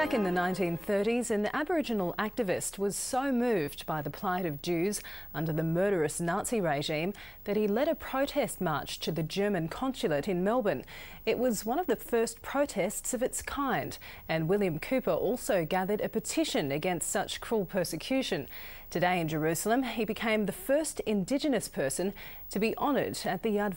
Back in the 1930s, an Aboriginal activist was so moved by the plight of Jews under the murderous Nazi regime that he led a protest march to the German consulate in Melbourne. It was one of the first protests of its kind, and William Cooper also gathered a petition against such cruel persecution. Today in Jerusalem, he became the first Indigenous person to be honoured at the Yad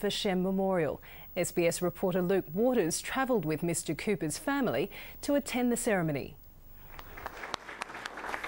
Vashem Memorial. SBS reporter Luke Waters travelled with Mr Cooper's family to attend the ceremony.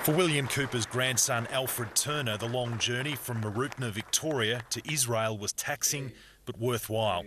For William Cooper's grandson Alfred Turner, the long journey from Mooroopna, Victoria to Israel was taxing but worthwhile.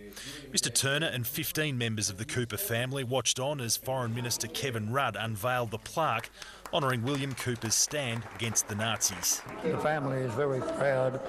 Mr Turner and 15 members of the Cooper family watched on as Foreign Minister Kevin Rudd unveiled the plaque honouring William Cooper's stand against the Nazis. The family is very proud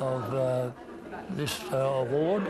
of uh, this uh, award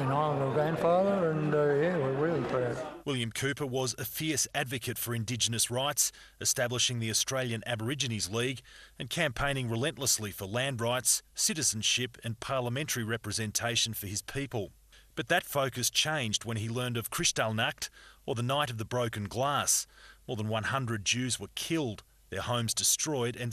honour of grandfather, and uh, yeah, we're really proud. William Cooper was a fierce advocate for Indigenous rights, establishing the Australian Aborigines League and campaigning relentlessly for land rights, citizenship, and parliamentary representation for his people. But that focus changed when he learned of Kristallnacht, or the Night of the Broken Glass. More than 100 Jews were killed, their homes destroyed, and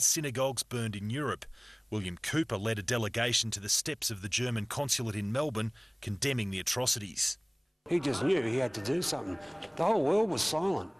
synagogues burned in Europe. William Cooper led a delegation to the steps of the German consulate in Melbourne condemning the atrocities. He just knew he had to do something. The whole world was silent.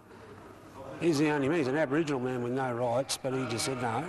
He's the only man, he's an Aboriginal man with no rights, but he just said, no,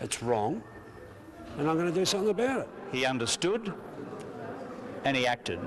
it's wrong, and I'm going to do something about it. He understood and he acted.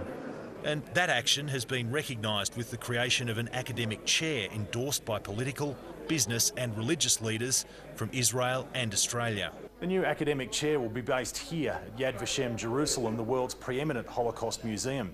And that action has been recognised with the creation of an academic chair endorsed by political, business and religious leaders from Israel and Australia. The new academic chair will be based here at Yad Vashem Jerusalem, the world's preeminent Holocaust museum.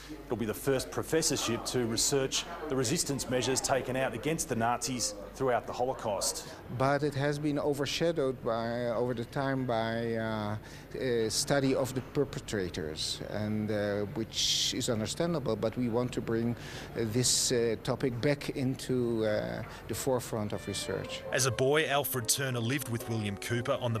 It'll be the first professorship to research the resistance measures taken out against the Nazis throughout the Holocaust. But it has been overshadowed by, over the time by uh, a study of the perpetrators, and uh, which is understandable. But we want to bring uh, this uh, topic back into uh, the forefront of research. As a boy, Alfred Turner lived with William Cooper on the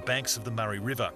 banks of the Murray River.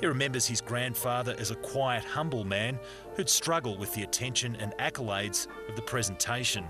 He remembers his grandfather as a quiet, humble man who'd struggle with the attention and accolades of the presentation.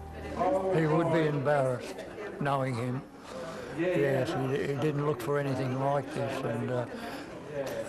He would be embarrassed knowing him. Yes, he, he didn't look for anything like this, and uh,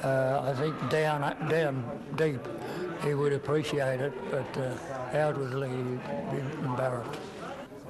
uh, I think down down deep he would appreciate it, but uh, outwardly he'd be embarrassed.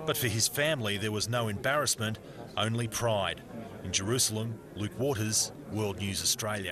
But for his family, there was no embarrassment, only pride. In Jerusalem, Luke Waters, World News Australia.